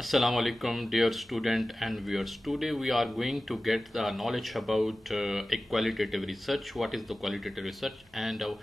Assalamu alaikum dear student and viewers. Today we are going to get the knowledge about uh, a qualitative research. What is the qualitative research and uh,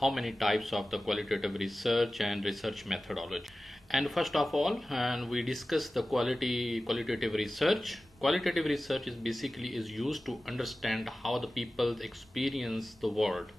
how many types of the qualitative research and research methodology. And first of all, and we discuss the quality qualitative research. Qualitative research is basically is used to understand how the people experience the world.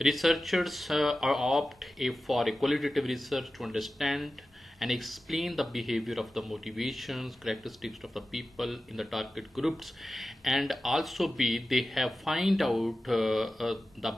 Researchers uh, are opt for a qualitative research to understand and explain the behavior of the motivations characteristics of the people in the target groups. And also be they have find out uh, uh, the,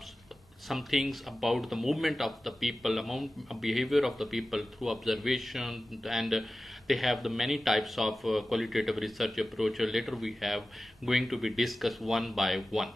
some things about the movement of the people amount uh, behavior of the people through observation. And they have the many types of uh, qualitative research approach. Later we have going to be discussed one by one.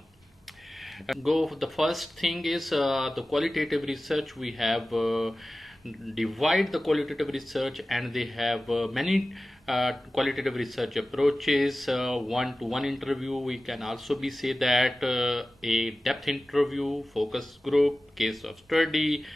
Go for the first thing is uh, the qualitative research we have divide the qualitative research and they have uh, many uh, qualitative research approaches one to one interview. We can also be say that uh, a depth interview focus group case of study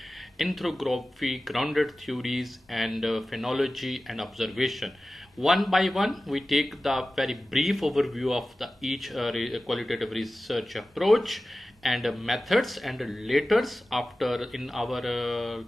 ethnography grounded theories and uh, phenology and observation. One by one we take the very brief overview of the each uh, re qualitative research approach and uh, methods and later after in our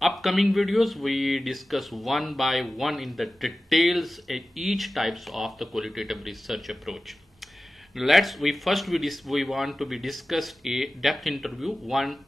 upcoming videos we discuss one by one in the details each types of the qualitative research approach. Let's we first we, we want to be discussed a depth interview one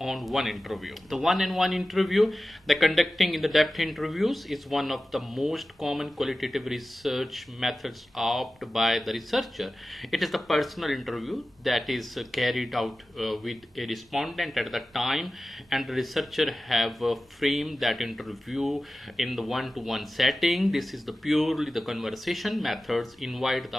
on one interview. The one in one interview, the conducting in the depth interviews is one of the most common qualitative research methods opted by the researcher. It is the personal interview that is uh, carried out uh, with a respondent at the time and the researcher have uh, framed that interview in the one-to-one -one setting. This is the purely the conversation methods invite the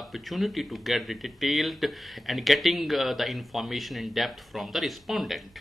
opportunity to get detailed and getting uh, the information in depth from the respondent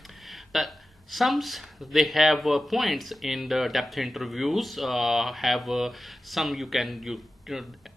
the sums they have uh, points in the depth interviews uh, have uh, some you can you,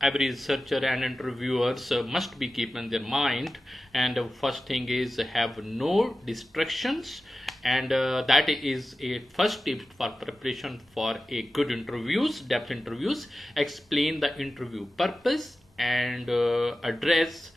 every researcher and interviewers uh, must be keep in their mind. And the first thing is have no distractions. And uh, that is a first tip for preparation for a good interviews depth interviews. Explain the interview purpose and uh, address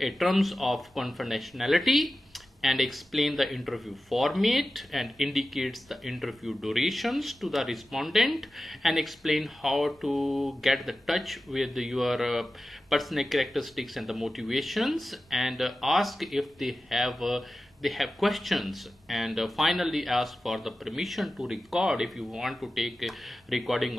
a terms of confidentiality and explain the interview format and indicates the interview durations to the respondent and explain how to get the touch with your uh, personal characteristics and the motivations and uh, ask if they have uh, they have questions and uh, finally ask for the permission to record if you want to take a recording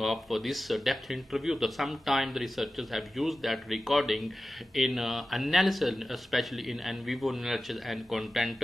of this uh, depth interview. The sometimes the researchers have used that recording in uh, analysis especially in NVivo analysis and content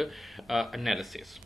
analysis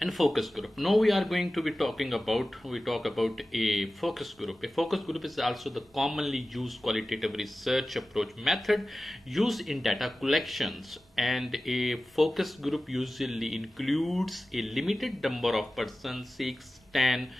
and focus group. Now we are going to be talking about we talk about a focus group. A focus group is also the commonly used qualitative research approach method used in data collections. And a focus group usually includes a limited number of persons 6 10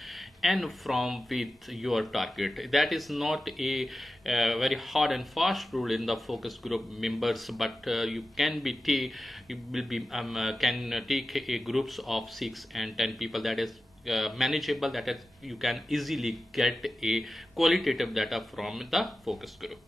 and from with your target. That is not a uh, very hard and fast rule in the focus group members but uh, you can be take you will be um, uh, can take a groups of 6 and 10 people. That is uh, manageable. That is you can easily get a qualitative data from the focus group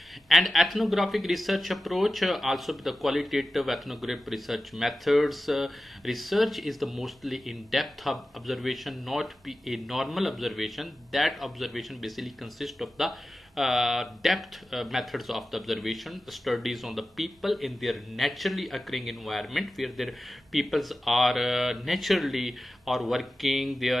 and ethnographic research approach uh, also the qualitative ethnographic research methods uh, research is the mostly in-depth observation not be a normal observation. That observation basically consists of the uh, depth uh, methods of the observation studies on the people in their naturally occurring environment where their peoples are uh, naturally are working their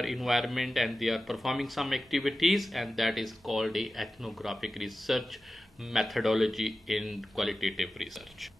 environment and they are performing some activities and that is called a ethnographic research methodology in qualitative research.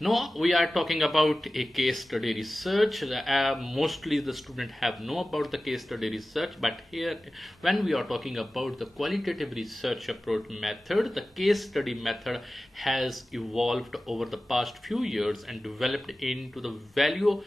Now we are talking about a case study research. Uh, mostly the student have know about the case study research, but here when we are talking about the qualitative research approach method, the case study method has evolved over the past few years and developed into the value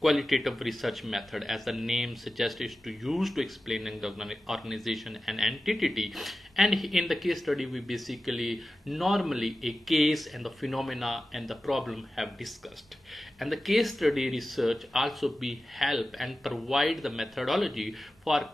qualitative research method as the name suggests is to use to explaining the organization and entity. And in the case study we basically normally a case and the phenomena and the problem have discussed. And the case study research also be help and provide the methodology for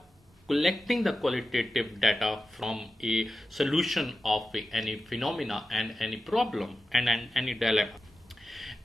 collecting the qualitative data from a solution of any phenomena and any problem and, and any dilemma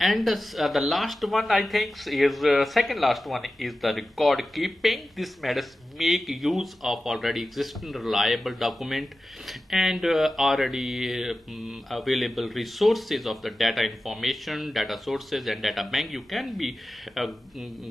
and uh, the last one i think is uh, second last one is the record keeping. This matters make use of already existing reliable document and uh, already um, available resources of the data information data sources and data bank. You can be uh,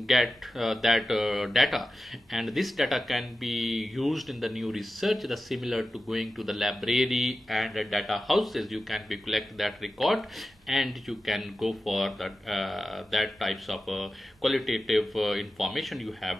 get uh, that uh, data. And this data can be used in the new research the similar to going to the library and data houses. You can be collect that record and you can go for that uh, that types of uh, qualitative uh, information you have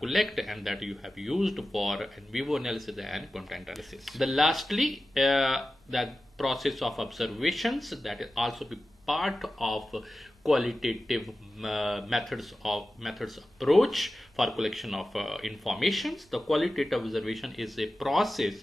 collect and that you have used for NVivo analysis and content analysis. The lastly, uh, that process of observations that is also be part of qualitative uh, methods of methods approach for collection of uh, informations. The qualitative observation is a process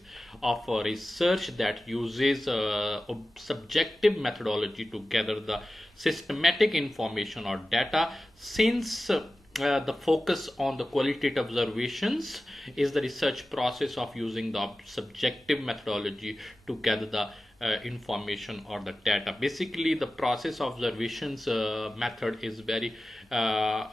of uh, research that uses uh, subjective methodology to gather the systematic information or data. Since uh, the focus on the qualitative observations is the research process of using the subjective methodology to gather the uh, information or the data. Basically, the process of observations uh, method is very uh,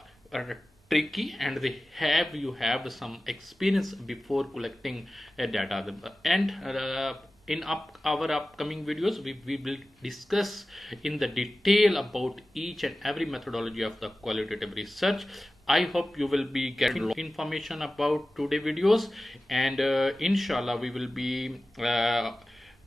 tricky and they have you have some experience before collecting data and uh, in up, our upcoming videos we, we will discuss in the detail about each and every methodology of the qualitative research I hope you will be getting information about today videos and uh, inshallah we will be uh,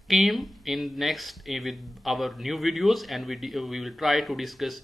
came in next uh, with our new videos and we, we will try to discuss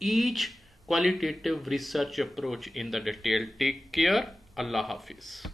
each qualitative research approach in the detail. Take care. Allah Hafiz